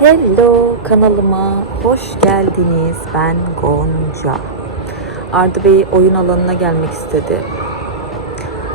Hello kanalıma hoş geldiniz. Ben Gonca. Arda Bey oyun alanına gelmek istedi.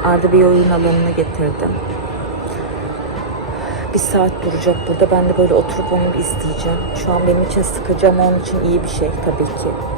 Arda Bey'i oyun alanına getirdim. Bir saat duracak burada. Ben de böyle oturup onu izleyeceğim. Şu an benim için ama onun için iyi bir şey tabii ki.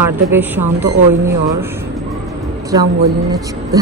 Arda Bey şu anda oynuyor. Tramboline çıktı.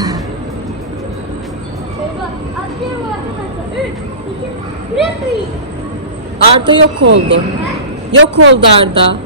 Arda yok oldu. Yok oldu Arda.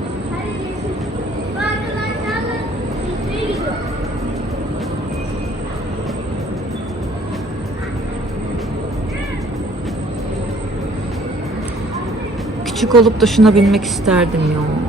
Küçük olup da şuna binmek isterdim ya.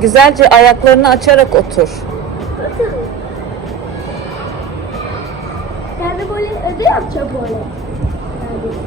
Güzelce ayaklarını açarak otur. Ben de böyle öde yapacağım böyle.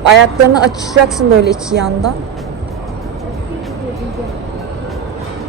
Ayaklarını açacaksın böyle iki yandan.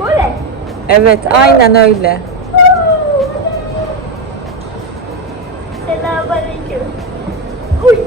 Böyle. Evet, aynen öyle. Selamünaleyküm. Uy.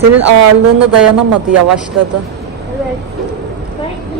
Senin ağırlığına dayanamadı, yavaşladı. Evet. Ben iyi bebek kıyıyorum ya. Ah. Allah.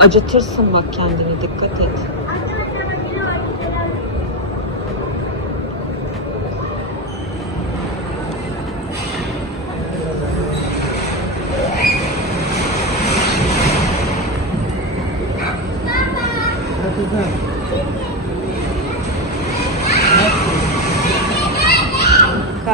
Acıtırsın bak kendini, dikkat et. Arkadaşlar bak yine var. Selam.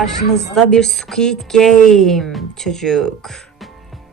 Karşınızda bir Squid Game çocuk.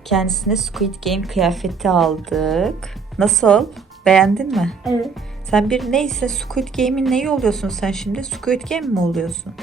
Kendisine Squid Game kıyafeti aldık. Nasıl? Beğendin mi? Evet. Sen bir neyse Squid Game'in neyi oluyorsun sen şimdi? Squid Game mi oluyorsun?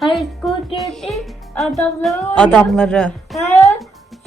High school geldi adamları oynuyor. Adamları. He,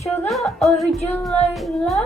sonra oyuncularla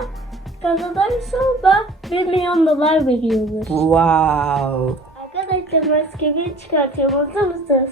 kazanırsa da 1 milyon dolar veriyoruz. Wow. Arkadaşlar maskemi çıkartıyorum. Hazır mısınız?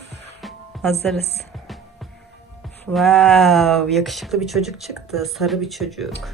Hazırız. Wow. Yakışıklı bir çocuk çıktı. Sarı bir çocuk.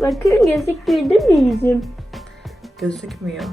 Bakın gözükmüyor değil mi yüzüm? Gözükmüyor.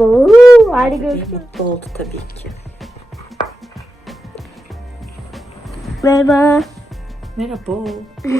Oo, hadi görüşürüz. mutlu oldu tabii ki. Merhaba. Merhaba. Bu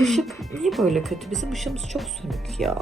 ışık niye böyle kötü? Bizim ışığımız çok sönük ya.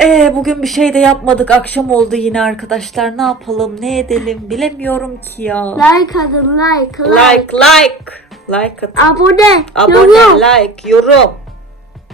Ee, bugün bir şey de yapmadık. Akşam oldu yine arkadaşlar. Ne yapalım, ne edelim bilemiyorum ki ya. Like atın like. Like, like. Like atın. Abone. Abone, yorum. like, yorum.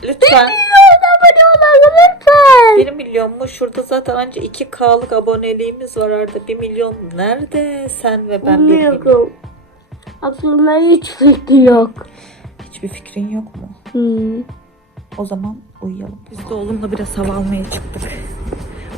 Lütfen. Milyon abone olalım lütfen. 1 milyon mu? Şurada zaten anca 2K'lık aboneliğimiz var Arda. 1 milyon nerede? Sen ve ben 1 milyon. Bilmiyorum. Aklımda hiç fikri yok. Hiçbir fikrin yok mu? Hmm. O zaman uyuyalım. Biz de oğlumla biraz hava almaya çıktık.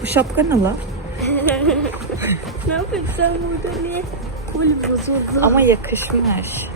Bu şapka ne la? Ne yapayım sen burada niye? Oğlum bozuldu. Ama yakışmış.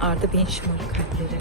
Arda bin şımarık kalpleri.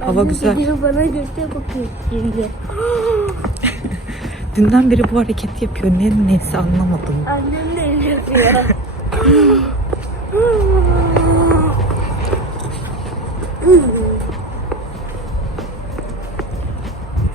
Hava Annem güzel. gidiyor bana göster bakıyor şimdi. Dünden beri bu hareketi yapıyor. Ne neyse anlamadım. Annem de yapıyor.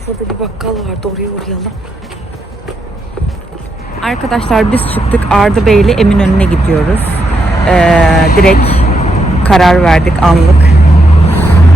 Şurada bir bakkal vardı oraya uğrayalım. Arkadaşlar biz çıktık Arda Bey ile Eminönü'ne gidiyoruz. Ee, direkt karar verdik anlık.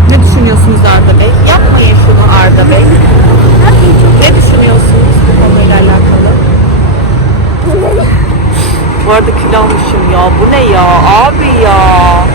Ne düşünüyorsunuz Arda Bey? Yapmayın şunu Arda Bey. Ne düşünüyorsunuz bu konuyla alakalı? Bu arada kilo almışım ya. Bu ne ya? Abi ya.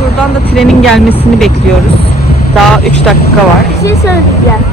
Buradan da trenin gelmesini bekliyoruz. Daha 3 dakika var. Bir şey söyleyeceğim.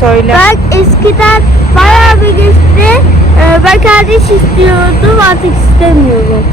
Söyle. Ben eskiden bayağı bir güçlü e, ben kardeş istiyordum artık istemiyorum.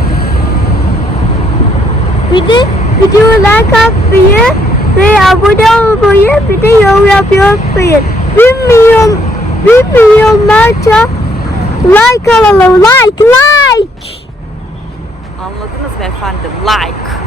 Bir de videolar katmayı ve abone olmayı bir de yorum yapmayı unutmayın. 1 milyon 1 milyon varsa like alalım. Like like. Anladınız mı efendim? Like.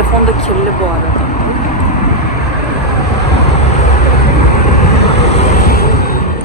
Telefon da kirli bu arada.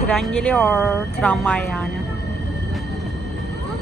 Tren geliyor. Tramvay yani.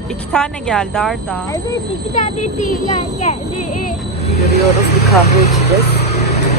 İki tane geldi Arda. Evet iki tane geldi. Yürüyoruz bir kahve içeceğiz.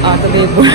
Arda Bey bu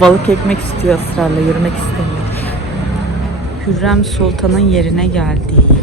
balık ekmek istiyor ısrarla yürümek istemiyor. Hürrem Sultan'ın yerine geldik.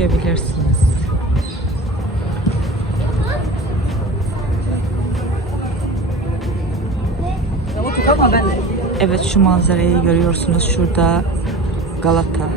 Şurayı okuyabilirsiniz. Evet şu manzarayı görüyorsunuz. Şurada Galata.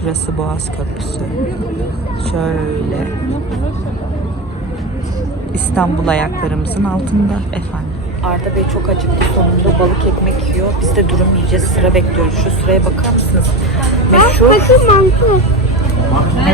Şurası Boğaz Köprüsü. Şöyle. İstanbul ayaklarımızın altında efendim. Arda Bey çok acıktı sonunda balık ekmek yiyor. Biz de durum yiyeceğiz. Sıra bekliyoruz. Şu sıraya bakar mısınız? Meşhur, Bakın mantı.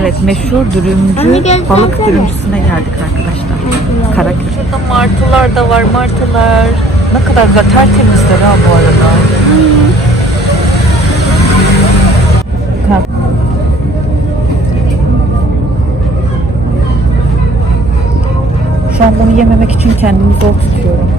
Evet meşhur dürümcü balık dürümcüsüne geldik arkadaşlar. Karaköy. Şurada martılar da var martılar. Ne kadar güzel tertemizler ha bu arada. Şu an bunu yememek için kendimi zor tutuyorum.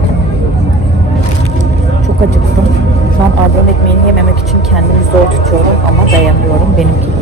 Çok acıktım. Şu an Arda'nın ekmeğini yememek için kendimi zor tutuyorum ama dayanıyorum benim gibi.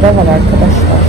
Sıra var arkadaşlar.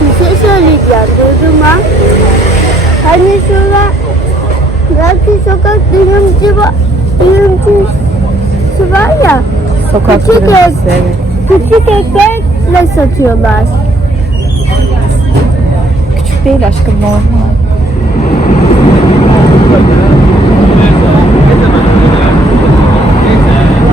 Bir şey söyleyeceğim. Duydum ben. Hani şurada belki sokak dürümcü var. Dürümcüsü var ya. Sokak Küçük dürümcüsü ev. evet. Küçük ekmekle satıyorlar. Küçük değil aşkım normal.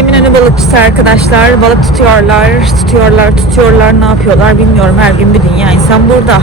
Eminönü balıkçısı arkadaşlar. Balık tutuyorlar, tutuyorlar, tutuyorlar. Ne yapıyorlar bilmiyorum. Her gün bir dünya insan burada.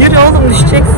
Yürü oğlum düşeceksin.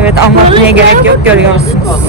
Evet anlatmaya gerek yok görüyorsunuz.